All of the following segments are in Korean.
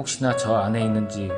혹시나 저 안에 있는지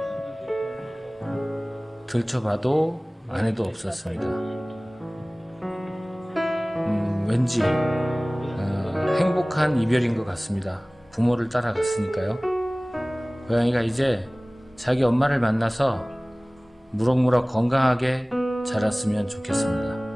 들춰봐도 안에도 없었습니다. 음, 왠지 어, 행복한 이별인 것 같습니다. 부모를 따라갔으니까요. 고양이가 이제 자기 엄마를 만나서 무럭무럭 건강하게 자랐으면 좋겠습니다.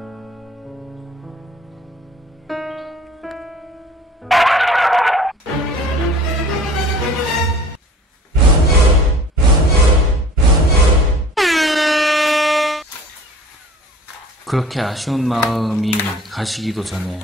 그렇게 아쉬운 마음이 가시기도 전에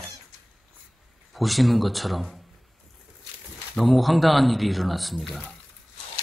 보시는 것처럼 너무 황당한 일이 일어났습니다.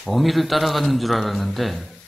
어미를 따라가는 줄 알았는데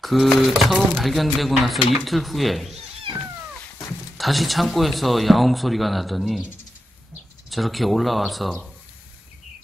그 처음 발견되고 나서 이틀 후에 다시 창고에서 야옹 소리가 나더니 저렇게 올라와서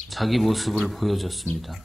자기 모습을 보여줬습니다.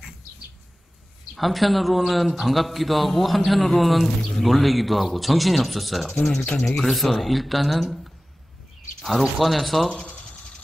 한편으로는 반갑기도 하고 한편으로는 놀래기도 하고 정신이 없었어요. 일단 여기 그래서 있어. 일단은 바로 꺼내서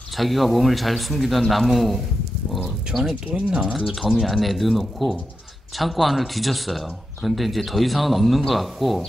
자기가 몸을 잘 숨기던 나무 어, 저 안에 또 있나? 그 더미 안에 넣어놓고 창고 안을 뒤졌어요. 그런데 이제 더 이상은 없는 것 같고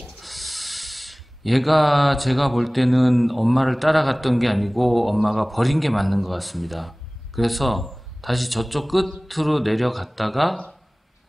얘가 제가 볼 때는 엄마를 따라갔던 게 아니고 엄마가 버린 게 맞는 것 같습니다. 그래서 다시 저쪽 끝으로 내려갔다가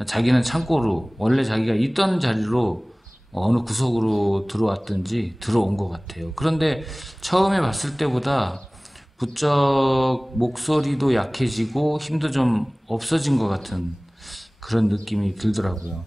자기는 창고로 원래 자기가 있던 자리로 어느 구석으로 들어왔든지 들어온 것 같아요. 그런데 처음에 봤을 때보다 부쩍 목소리도 약해지고 힘도 좀 없어진 것 같은 그런 느낌이 들더라고요.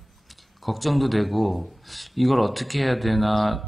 걱정도 되고 이걸 어떻게 해야 되나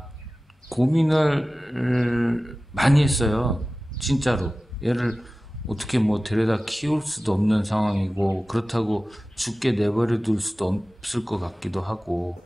고민을 많이 했어요. 진짜로. 얘를 어떻게 뭐 데려다 키울 수도 없는 상황이고 그렇다고 죽게 내버려 둘 수도 없을 것 같기도 하고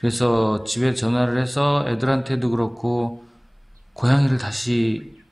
그래서 집에 전화를 해서 애들한테도 그렇고 고양이를 다시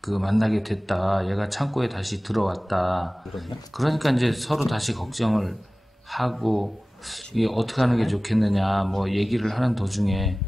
그 만나게 됐다. 얘가 창고에 다시 들어왔다. 그러니까 이제 서로 다시 걱정을 하고 이게 어떻게 하는 게 좋겠느냐 뭐 얘기를 하는 도중에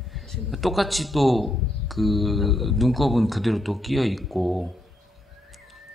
똑같이 또 그 눈곱은 그대로 또 끼어 있고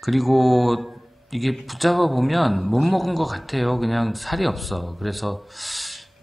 그리고 이게 붙잡아 보면 못 먹은 것 같아요. 그냥 살이 없어. 그래서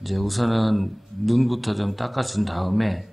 이제 우선은 눈부터 좀 닦아준 다음에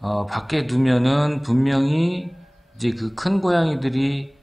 어, 밖에 두면은 분명히 이제 그 큰 고양이들이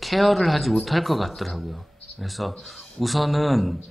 케어를 하지 못할 것 같더라고요. 그래서 우선은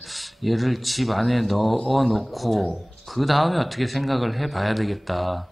얘를 집 안에 넣어 놓고 그 다음에 어떻게 생각을 해 봐야 되겠다.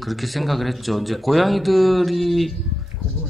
그렇게 생각을 했죠. 이제 고양이들이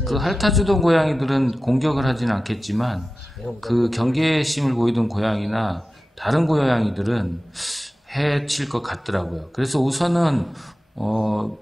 그 핥아주던 고양이들은 공격을 하지는 않겠지만 그 경계심을 보이던 고양이나 다른 고양이들은 해칠 것 같더라고요. 그래서 우선은 어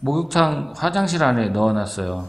목욕탕 화장실 안에 넣어놨어요.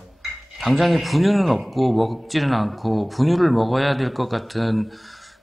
당장에 분유는 없고 먹지는 않고 분유를 먹어야 될 것 같은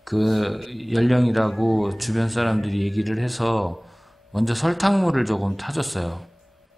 그 연령이라고 주변 사람들이 얘기를 해서 먼저 설탕물을 조금 타줬어요.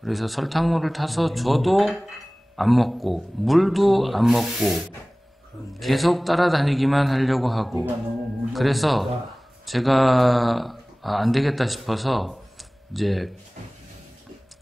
그래서 설탕물을 타서 줘도 안 먹고 물도 안 먹고 계속 따라다니기만 하려고 하고. 그래서 제가 아, 안 되겠다 싶어서 이제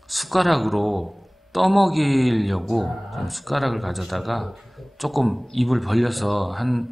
숟가락으로 떠먹이려고 좀 숟가락을 가져다가 조금 입을 벌려서 한,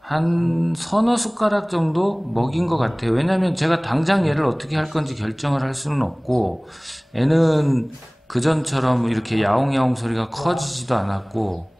한 서너 숟가락 정도 먹인 것 같아요. 왜냐면 제가 당장 얘를 어떻게 할 건지 결정을 할 수는 없고, 애는 그전처럼 이렇게 야옹야옹 소리가 커지지도 않았고,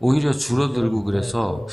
오히려 줄어들고 그래서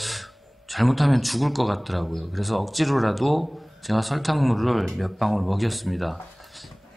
잘못하면 죽을 것 같더라고요. 그래서 억지로라도 제가 설탕물을 몇 방울 먹였습니다.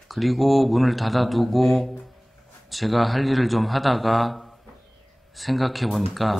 그리고 문을 닫아두고 제가 할 일을 좀 하다가 생각해 보니까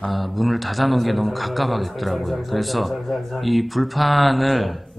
아, 문을 닫아놓은 게 너무 갑갑하겠더라고요. 그래서 이 불판을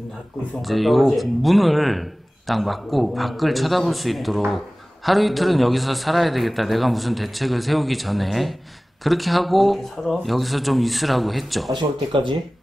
이제 요 문을 딱 막고 밖을 쳐다볼 수 있도록 하루 이틀은 여기서 살아야 되겠다. 내가 무슨 대책을 세우기 전에 그렇게 하고 여기서 좀 있으라고 했죠. 다시 올 때까지.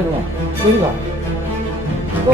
为什么走